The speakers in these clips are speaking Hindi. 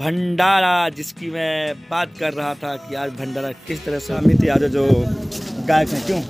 भंडारा जिसकी मैं बात कर रहा था कि आज भंडारा किस तरह से अमित यादव जो गायक हैं क्यों?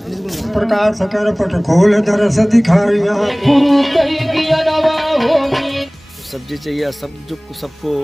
प्रकार सकर पट खोल दरस सब्ज़ी चाहिए सब जो सबको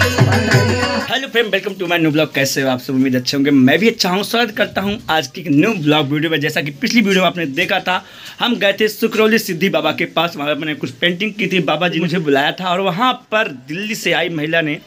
hello friend, welcome to my new blog. कैसे हो आप सब? उम्मीद अच्छे होंगे। मैं भी अच्छा हूँ। स्वागत करता हूँ आज की न्यू ब्लॉग वीडियो में। जैसा कि पिछली वीडियो में आपने देखा था, हम गए थे सुकरौली सिद्धि बाबा के पास। वहाँ पर मैंने कुछ पेंटिंग की थी। बाबा जी ने मुझे बुलाया था और वहाँ पर दिल्ली से आई महिला ने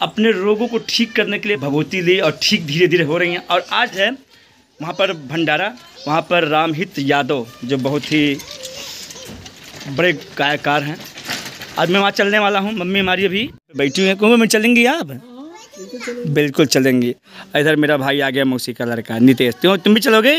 अपने रोगों को ठीक करने के लिए भगवती ली और ठीक धीरे धीरे हो रही हैं। और आज है वहाँ पर भंडारा, वहाँ पर रामहित यादव, जो बहुत ही बड़े गायकार हैं। आज मैं वहाँ चलने वाला हूँ। मम्मी हमारी अभी बैठी हुई कुएँ में चलेंगी आप? बिल्कुल चलेंगी। इधर मेरा भाई आ गया, मौसी का लड़का, नितेश। तुम तुम भी चलोगे?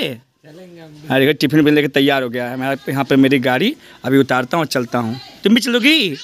अरे टिफ़िन भी लेके तैयार हो गया है। मैं यहाँ पे मेरी गाड़ी, अभी उतारता हूँ चलता हूँ। तुम भी चलोगी?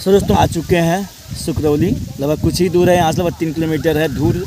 सो दोस्तों, आ चुके हैं सुकरौली लगभग कुछ ही दूर है, यहाँ से लगभग तीन किलोमीटर है। धूल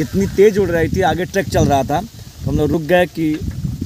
इतनी तेज़ उड़ रही थी, आगे ट्रक चल रहा था। तो हम लोग रुक गए कि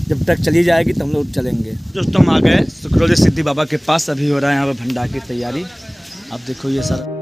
जब तक चली जाएगी तो हम लोग चलेंगे। दोस्तों, हम आ गए। सुकरौली सिद्धि बाबा के पास। अभी हो रहा है यहाँ पर भंडार की तैयारी। आप देखो ये सर।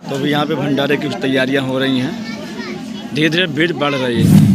तो अभी यहाँ पे भंडारे की तैयारियाँ हो रही हैं। धीरे धीरे भीड़ बढ़ रही है।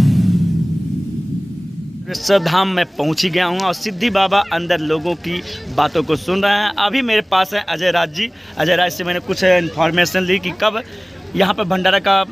धाम में पहुँच ही गया हूँ और सिद्धि बाबा अंदर लोगों की बातों को सुन रहे हैं। अभी मेरे पास है अजय राज जी। अजय राज से मैंने कुछ इन्फॉर्मेशन ली कि कब यहाँ पर भंडारा का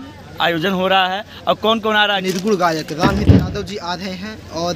आयोजन हो रहा है और कौन कौन आ रहा है? निर्गुण गायक रामहित यादव जी आ रहे हैं और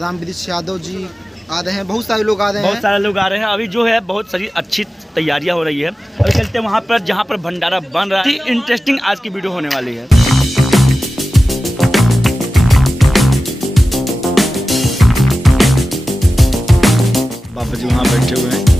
राम यादव जी आ रहे हैं। बहुत सारे लोग आ रहे हैं। बहुत सारे लोग आ रहे हैं। अभी जो है बहुत सारी अच्छी तैयारियाँ हो रही है। अभी चलते हैं वहाँ पर जहाँ पर भंडारा बन रहा है। इंटरेस्टिंग आज की वीडियो होने वाली है। बाबा जो वहाँ बैठे हुए हैं।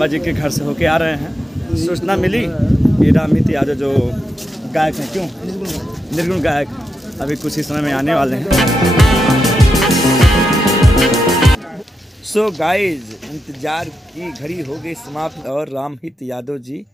बाबा जी के घर से होके आ रहे हैं। सूचना मिली कि रामित यादव जो गायक हैं क्यों? निर्गुण गायक अभी कुछ ही समय में आने वाले हैं। सो गाइस इंतज़ार की घड़ी हो गई समाप्त और रामहित यादव जी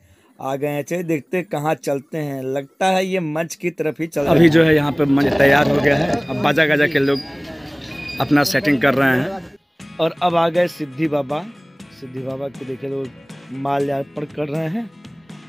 आ गए हैं। चलिए देखते कहाँ चलते हैं। लगता है ये मंच की तरफ़ ही चल अभी जो है यहाँ पे मंच तैयार हो गया है। अब बाजा गाजा के लोग अपना सेटिंग कर रहे हैं। और अब आ गए सिद्धि बाबा। सिद्धि बाबा के देखे लोग माल यहाँ पर कर रहे हैं।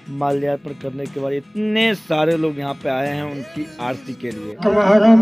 माल्यार्पण करने के बाद इतने सारे लोग यहाँ पे आए हैं उनकी आरती के लिए।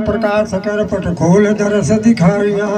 प्रकार सकर पट खोल दरस दिखाइया,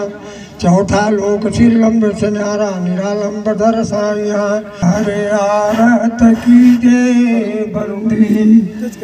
चौथा लोक सिलम्ब से न्यारा निरालंब दरसाइया। हरे आरत की जे बंदी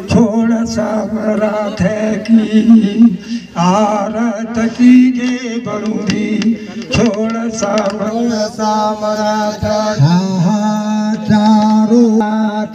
छोड़ सामराथ की। आरत की जे बंदी छोड़ सामर सामराथ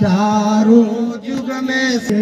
चारो युग में से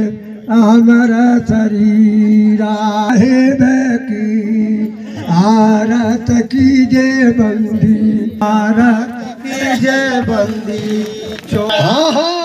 अमर शरीरा हे की आरत की जय बंदी आरत की जय बंदी। हाँ ढाल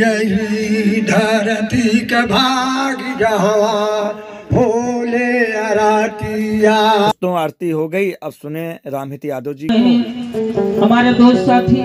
यही धरती के भाग जहाँ भोले अरातिया। तो आरती हो गई। अब सुने रामहित यादव जी को। हमारे दोस्त साथी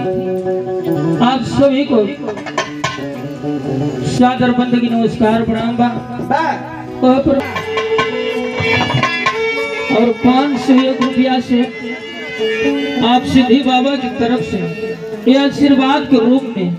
आप सभी को सादर बंदगी नमस्कार प्रणाम और प्र- और पाँच सौ एक रुपया से आप सिद्धि बाबा की तरफ़ से ये आशीर्वाद के रूप में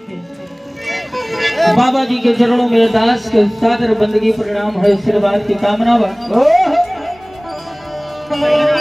बाबा जी के चरणों में दास के सादर बंदगी प्रणाम है आशीर्वाद की कामना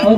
और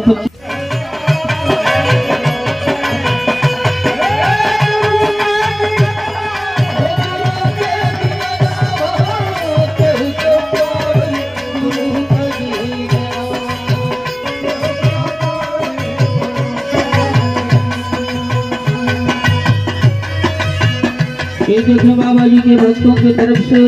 देखें बाबा जी के भक्तों की तरफ़ से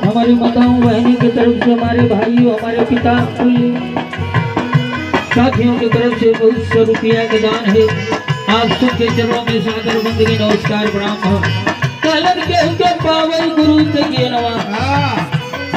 हमारी माताओं बहनों की तरफ़ से हमारे भाइयों हमारे पिता साथियों की तरफ़ से बहुत सौ रुपया के दान है। आप सबके चरणों में सादर बंदगी नमस्कार प्रणाम हो। कलर के उनके पावन गुरु के ज्ञान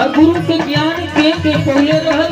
और गुरु के ज्ञान के के पहले रहल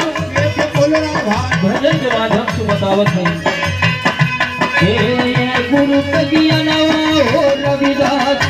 भजन के माध्यम से बतावत है हे। न रविदास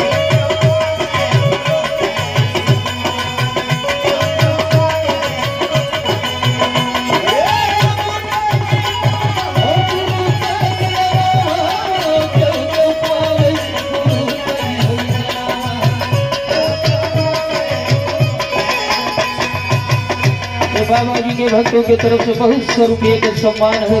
बाबा जी के भक्तों के तरफ़ से बहुत सौ रुपये का सम्मान है।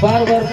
बार बार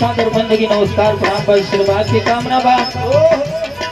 सादर बंदगी नमस्कार प्रणाम आशीर्वाद के कामना बा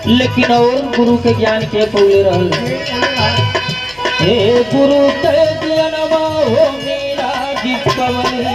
लेकिन और गुरु के ज्ञान के पौले रहल हे। गुरु के ज्ञानवा हो मेरा जी पवन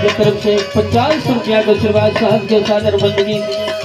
की तरफ़ से पचास रुपया का आशीर्वाद साहब के सादर बंदगी,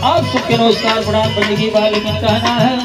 आप सबके नमस्कार, प्रणाम बंदगी वाले में कहना है।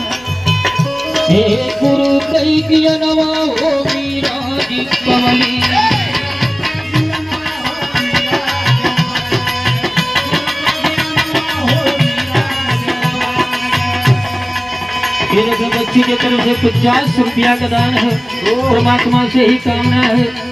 गुरु बच्ची की तरफ़ से पचास रुपया का दान है, परमात्मा से ही कामना है।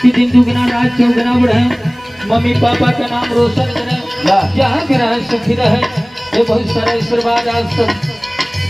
कि दिन दुगना रात चौगुना बढ़े। मम्मी पापा का नाम रोशन करे। जहाँ के रहे सुखी रहे ये बहुत सारा आशीर्वाद आज सब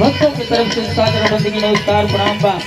भक्तों की तरफ़ से सादर बंदगी नमस्कार प्रणाम बा।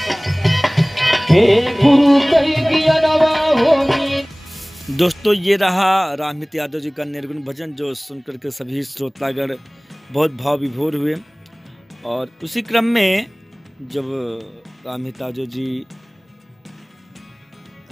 हे गुरु कई किया नवा हो दोस्तों ये रहा रामहित यादव जी का निर्गुण भजन जो सुनकर के सभी श्रोतागण बहुत भाव विभोर हुए। और उसी क्रम में जब रामहित यादव जी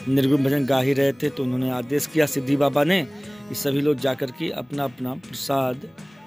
निर्गुण भजन गा ही रहे थे तो उन्होंने आदेश किया सिद्धि बाबा ने कि सभी लोग जाकर के अपना अपना प्रसाद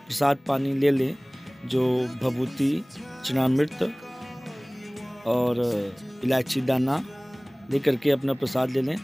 प्रसाद पानी ले लें, जो भभूति, चनामृत और इलायची दाना लेकर के अपना प्रसाद ले लें।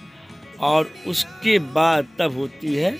और उसके बाद तब होती है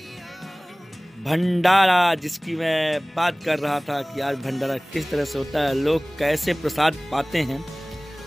भंडारा, जिसकी मैं बात कर रहा था कि आज भंडारा किस तरह से होता है, लोग कैसे प्रसाद पाते हैं,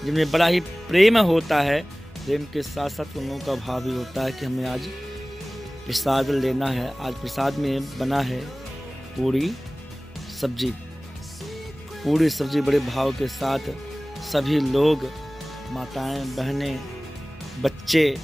जिनमें बड़ा ही प्रेम होता है प्रेम के साथ साथ उन लोगों का भाव भी होता है कि हमें आज प्रसाद लेना है। आज प्रसाद में बना है पूरी सब्ज़ी। पूरी सब्ज़ी बड़े भाव के साथ सभी लोग, माताएँ, बहनें, बच्चे,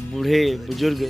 बूढ़े, बुज़ुर्ग,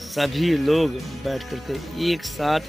सभी लोग बैठ कर के एक साथ,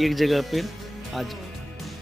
एक जगह पर आज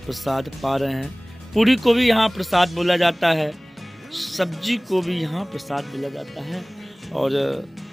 प्रसाद पा रहे हैं। पूरी को भी यहाँ प्रसाद बोला जाता है। सब्ज़ी को भी यहाँ प्रसाद बोला जाता है और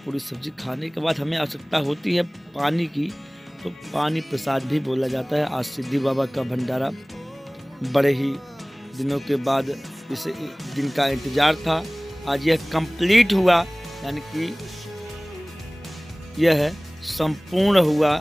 पूरी सब्ज़ी खाने के बाद हमें आवश्यकता होती है पानी की तो पानी प्रसाद भी बोला जाता है। आज सिद्धि बाबा का भंडारा बड़े ही दिनों के बाद इस दिन का इंतज़ार था। आज यह कंप्लीट हुआ, यानी कि यह संपूर्ण हुआ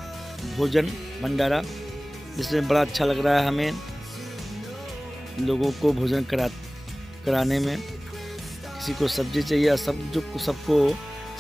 भोजन भंडारा, जिसमें बड़ा अच्छा लग रहा है हमें। लोगों को भोजन करा कराने में। किसी को सब्ज़ी चाहिए सब जो सबको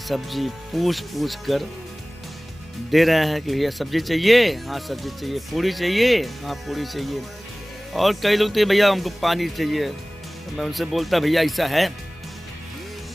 सब्ज़ी पूछ पूछ कर दे रहे हैं कि भैया सब्ज़ी चाहिए हाँ सब्ज़ी चाहिए, पूड़ी चाहिए हाँ पूड़ी चाहिए। और कई लोग तो भैया हमको पानी चाहिए। तो मैं उनसे बोलता, भैया ऐसा है,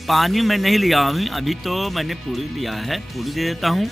पानी मैं नहीं लिया हूँ, अभी तो मैंने पूड़ी लिया है, पूड़ी दे देता हूँ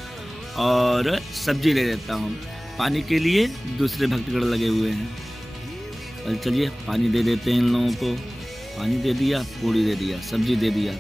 और सब्ज़ी ले लेता हूँ। पानी के लिए दूसरे भक्तगढ़ लगे हुए हैं। चलिए, पानी दे देते हैं इन लोगों को। पानी दे दिया, पूड़ी दे दिया, सब्ज़ी दे दिया।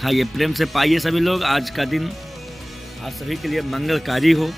खाइए, प्रेम से पाइए सभी लोग, आज का दिन आप सभी के लिए मंगलकारी हो।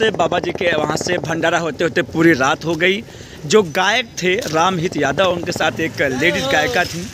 से बाबा जी के वहाँ से भंडारा होते होते पूरी रात हो गई। जो गायक थे रामहित यादव उनके साथ एक लेडीज़ गायिका थी।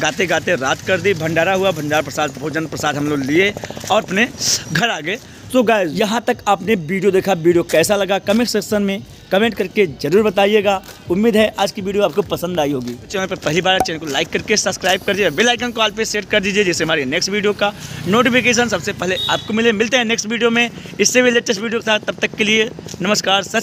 गाते गाते रात कर दी भंडारा हुआ भंडारा प्रसाद भोजन प्रसाद हम लोग लिए और अपने घर आ गए। तो गाय यहाँ तक आपने वीडियो देखा वीडियो कैसा लगा? कमेंट सेक्शन में कमेंट करके ज़रूर बताइएगा। उम्मीद है आज की वीडियो आपको पसंद आई होगी। चैनल पर पहली बार चैनल को लाइक करके सब्सक्राइब कर दीजिए। बेलाइकन को ऑल पे सेट कर दीजिए, जिससे हमारे नेक्स्ट वीडियो का नोटिफिकेशन सबसे पहले आपको मिले। मिलते हैं नेक्स्ट वीडियो में। इससे भी लेटेस्ट वीडियो के साथ, तब तक के लिए नमस्कार, सत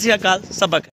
श्रीकाल सबक।